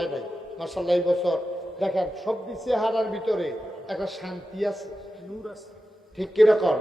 হয় নাই। মাসাল্লাহ এই বছর। দেখেন সব চেহারার ভিতরে একটা শান্তি আছে। নূর আছে। ঠিক কীরকম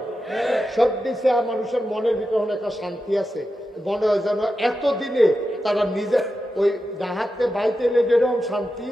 সব দিছে মানুষের মনের ভিতরে একটা শান্তি আছে। মনে হয় যেন এতদিনে তারা নিজে ওই ডাহাতে বাইতে এলে যেরকম শান্তি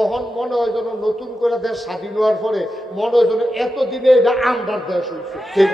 অহন মনে হয় যেন নতুন করে দেশ স্বাধীন হওয়ার পরে মনে হয় যেন এতদিনে এটা আমদার দেশ হয়েছে ঠিক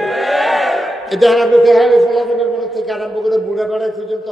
দেখেন আপনি দেখেন ফলাফলের মনে থেকে আরম্ভ করে বুড়ে বেড়াই পর্যন্ত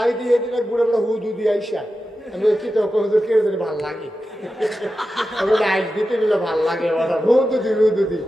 আই দিয়ে এদিন বুড়ে বেড়া হুদু দিয়ে আইসা। আমি বলি, কি তো হুজুর ভালো লাগে? আমি বলি, দিতে গেলে ভালো লাগে ওরা হুদু দি হুদু দি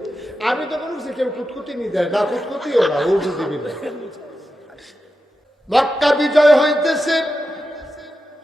আমি তো বলছি কেউ কুতকুতি নি দেয় না মক্কা বিজয় হইতেছে।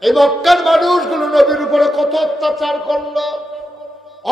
এই মক্কার মানুষগুলো নবীর উপরে কত অত্যাচার করল।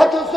অথচ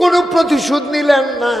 কোন প্রতিশোধ নিলেন না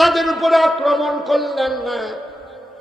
তাদের উপরে আক্রমণ করলেন না।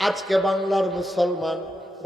আজকে বাংলার মুসলমান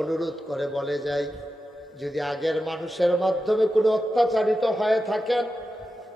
অনুরোধ করে বলে যাই, যদি আগের মানুষের মাধ্যমে কোনো অত্যাচারিত হয়ে থাকেন,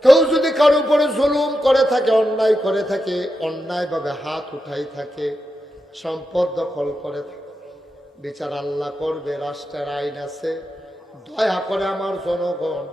কেউ যদি কারও উপরে জুলুম করে থাকে, অন্যায় করে থাকে, অন্যায়ভাবে হাত উঠাই থাকে, সম্পদ দখল করে থাকে, বিচার আল্লাহ করবে, রাষ্ট্রের আইন আছে, দয়া করে আমার জনগণ,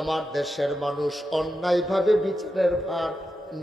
আমার দেশের মানুষ অন্যায়ভাবে বিচারের ভার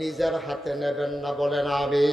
নিজের হাতে নেবেন না বলেন আমি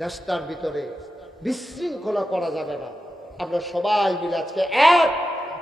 দেশটার ভিতরে বিশৃঙ্খলা করা যাবে না। আমরা সবাই মিলে আজকে এক।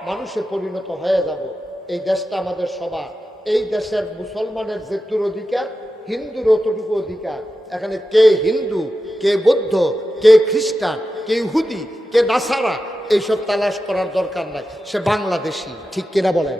মানুষে পরিণত হয়ে যাব। এই দেশটা আমাদের সবার। এই দেশের মুসলমানের যেটুর অধিকার, হিন্দুর অতটুকু অধিকার। এখানে কে হিন্দু, কে বৌদ্ধ, কে খ্রিস্টান, কে ইহুদি, কে নাসারা, এইসব তালাশ করার দরকার নাই। সে বাংলাদেশি, ঠিক কিনা বলেন?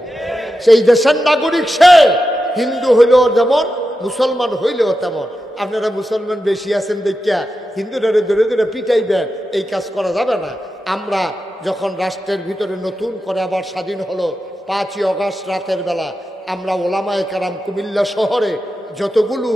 সেই দেশের নাগরিক সে। হিন্দু হইলেও যেমন, মুসলমান হইলেও তেমন। আপনারা মুসলমান বেশি আছেন দেখিয়া হিন্দুরা ধরে ধরে পিটাইবেন, এই কাজ করা যাবে না। আমরা যখন রাষ্ট্রের ভিতরে নতুন করে আবার স্বাধীন হলো, পাঁচই অগাস্ট রাতের বেলা, আমরা ওলামায় কারাম কুমিল্লা শহরে যতগুলো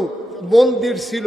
মন্দির ছিল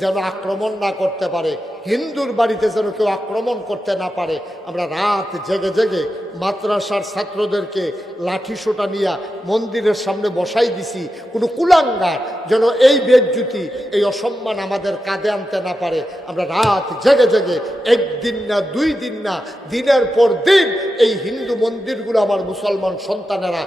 যেন আক্রমণ না করতে পারে। হিন্দুর বাড়িতে যেন কেউ আক্রমণ করতে না পারে। আমরা রাত জেগে জেগে মাদ্রাসার ছাত্রদেরকে লাঠি সোটা নিয়ে মন্দিরের সামনে বসাই দিছি। কোনো কুলাঙ্গার যেন এই বেজ্যুতি এই অসম্মান আমাদের কাঁধে আনতে না পারে। আমরা রাত জেগে জেগে একদিন না, দুই দিন না, দিনের পর দিন এই হিন্দু মন্দিরগুলো আমার মুসলমান সন্তানেরা,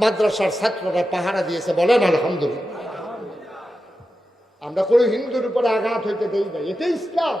মাদ্রাসার ছাত্ররা পাহারা দিয়েছে বলেন আলহামদুলিল্লাহ। আমরা কোনো হিন্দুর উপরে আঘাত হইতে দেই না এটা ইসলাম।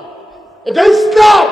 এটা ইসলাম!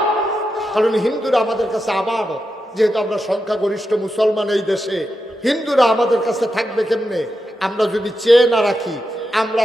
কারণ হিন্দুরা আমাদের কাছে আবার যেহেতু আমরা সংখ্যাগরিষ্ঠ মুসলমান এই দেশে, হিন্দুরা আমাদের কাছে থাকবে কেমনে? আমরা যদি চেয়ে না রাখি, আমরা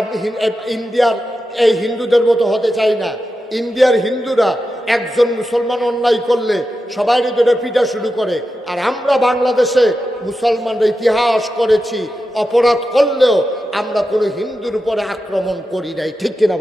ইন্ডিয়ার এই হিন্দুদের মতো হতে চাই না। ইন্ডিয়ার হিন্দুরা একজন মুসলমান অন্যায় করলে সবাই ধরে পিটা শুরু করে। আর আমরা বাংলাদেশে মুসলমানরা ইতিহাস করেছি, অপরাধ করলেও আমরা কোনো হিন্দুর উপরে আক্রমণ করি নাই, ঠিক কিনা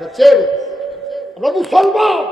হচ্ছে আমরা মুসলমান।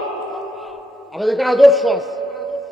আমাদেরকে আদর্শ আছে,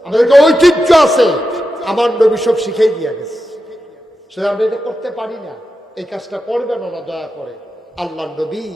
আমাদেরকে ঐতিহ্য আছে। আমার নবী সব শিখেই দিয়ে গেছে। সেটা আমরা এটা করতে পারি না। এই কাজটা করবেন না, দয়া করে। আল্লাহ নবী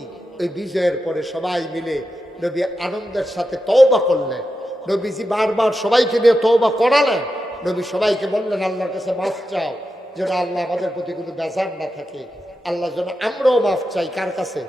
ওই বিজয়ের পরে সবাই মিলে নবী আনন্দের সাথে তওবা করলেন। নবীজি বারবার সবাইকে নিয়ে তওবা করালেন। নবী সবাইকে বললেন, আল্লাহর কাছে মাফ চাও। যেন আল্লাহ আমাদের প্রতি কোনো বেজার না থাকে। আল্লাহ যেন আমরাও মাফ চাই। কার কাছে?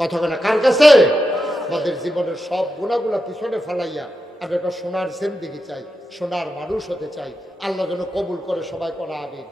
কথা বলে কার কাছে? আমাদের জীবনের সব গুণাগুলা পিছনে ফেলাইয়া আমি একটা সোনার জিন্দিগি চাই, সোনার মানুষ হতে চাই। আল্লাহ যেন কবুল করে সবাই করা আমিন।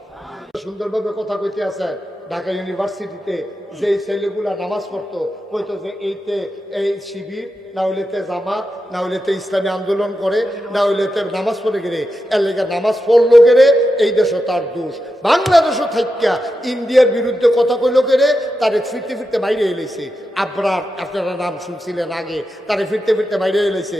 সুন্দরভাবে কথা কইতে আছে। ঢাকা ইউনিভার্সিটিতে যে ছেলেগুলা নামাজ পড়তো, কইতো যে এইতে এই শিবির, না হইলেতে জামাত, না হইলেতে ইসলামী আন্দোলন করে, না হইলেতে নামাজ পড়ে গেলে, এর নামাজ পড়ল গেলে এই দেশও তার দোষ। বাংলাদেশও থাকিয়া ইন্ডিয়ার বিরুদ্ধে কথা কইলো গেলে তারে ফিরতে ফিরতে বাইরে এলেছে আবরার, আপনারা নাম শুনছিলেন আগে, তারে ফিরতে ফিরতে বাইরে এলেছে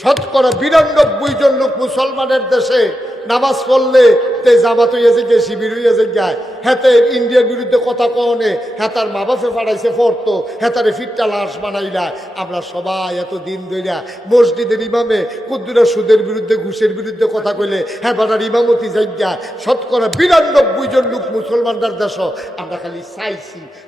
শতকরা বিরানব্বই জন লোক মুসলমানের দেশে নামাজ পড়লে তে জামাত হইয়া যে গিয়ে শিবির হইয়া যে গায় হেতে ইন্ডিয়ার বিরুদ্ধে কথা কনে হেতার মা বাপে ফাড়াইছে পড়তো হেতারে ফিরটা লাশ বানাইলা। আমরা সবাই এত দিন ধইরা মসজিদের ইমামে কুদ্দুরা সুদের বিরুদ্ধে, ঘুষের বিরুদ্ধে কথা কইলে হ্যাঁ বাটার ইমামতি যাইয়া শতকরা বিরানব্বই জন লোক মুসলমানদের দেশ। আমরা খালি চাইছি,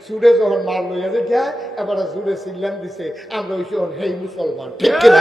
সুরে যখন মার লইয়া যে গায় এবার জুড়ে সিল্লাম দিছে। আমরা ওই হেই মুসলমান। ঠিক কিনা?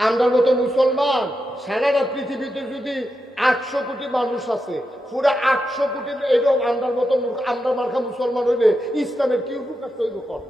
আমরার মতো মুসলমান? সারাটা পৃথিবীতে যদি আটশো কোটি মানুষ আছে, পুরো আটশো কোটি এরকম আমরার মতো মূর্খ- আমরা মার্কা মুসলমান হইলে ইসলামের কি উপকার তৈব কর?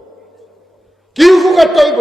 কি উপকার তৈব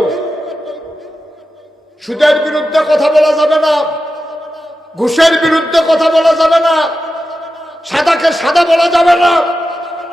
সুদের বিরুদ্ধে কথা বলা যাবে না, ঘুষের বিরুদ্ধে কথা বলা যাবে না, সাদাকে সাদা বলা যাবে না,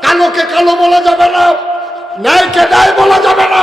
কালোকে কালো বলা যাবে না ন্যায়কে ন্যায় বলা যাবে না,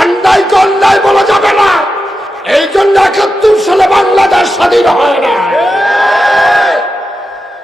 অন্যায়কে অন্যায় বলা যাবে না। এই জন্য একাত্তর সালে বাংলাদেশ স্বাধীন হয় না।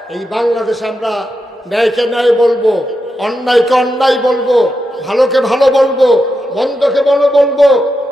এই বাংলাদেশে আমরা ন্যায়কে ন্যায় বলব, অন্যায়কে অন্যায় বলব, ভালোকে ভালো বলব, মন্দকে ভালো বলব,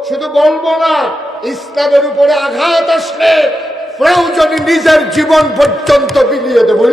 শুধু বলব না, ইসলামের উপরে আঘাত আসলে প্রয়োজনে নিজের জীবন পর্যন্ত বিলিয়ে দেবো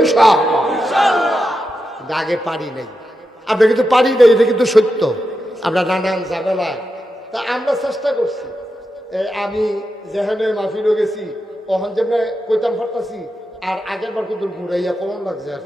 আগে পারি নাই। আমরা কিন্তু পারি নাই, এটা কিন্তু সত্য। আমরা নানান ঝামেলায়। তা আমরা চেষ্টা করছি। আমি যেখানে মাহফিলও গেছি তখন যেমন কইতাম ফাটাছি আর আগের বার কিন্তু ঘুরাইয়া কেমন লাগছে আর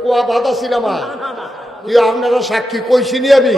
কোয়া বাধা তুই আপনারা সাক্ষী কইছিনি আমি?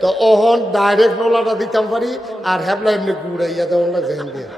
তো অহন ডাইরেক্ট নলাটা দিতাম পারি আর হ্যাবলা এমনি ঘুরাইয়া দেওয়ার লাগছে হেন দিয়ে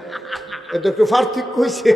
এটা একটু পার্থক্য হয়েছে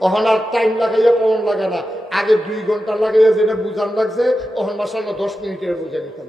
অহন আর টাইম লাগাইয়া কমন লাগে না। আগে দুই ঘণ্টা লাগাইয়া যেটা বুঝান লাগছে অহন মাসাল্লাহ দশ মিনিটের বুঝে নিতাম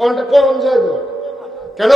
অহনটা কমন যায় তো? কেন?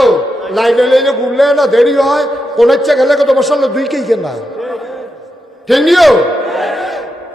লাইনে লাইনে ঘুরলে না দেরি হয় কোন ইচ্ছা গেলে কত মাসাল্লাহ দুই কেই কেনা।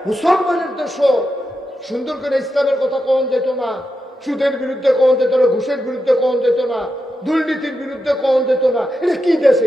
মুসলমানের দেশ সুন্দর করে ইসলামের কথা কন যেত না, সুদের বিরুদ্ধে কন যেত না, ঘুষের বিরুদ্ধে কন যেত না, দুর্নীতির বিরুদ্ধে কন যেত না, এটা কি দেশ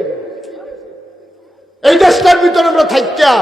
এই দেশটার ভিতরে আমরা থাইকা,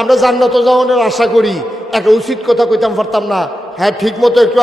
আমরা জান্নাত যাওয়ানোর আশা করি, একটা উচিত কথা কইতাম পারতাম না হ্যাঁ ঠিক মতো একটু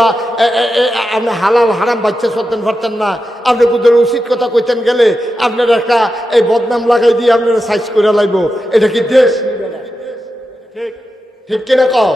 আপনি হালাল হারাম বাচ্চা সত্যেন ফারতেন না। আপনি বুধের উচিত কথা কইতেন গেলে আপনার একটা এই বদনাম লাগাই দিয়ে আপনারা সাইজ করে লাইব। এটা কি দেশ? ঠিক। ঠিক কিনা কও?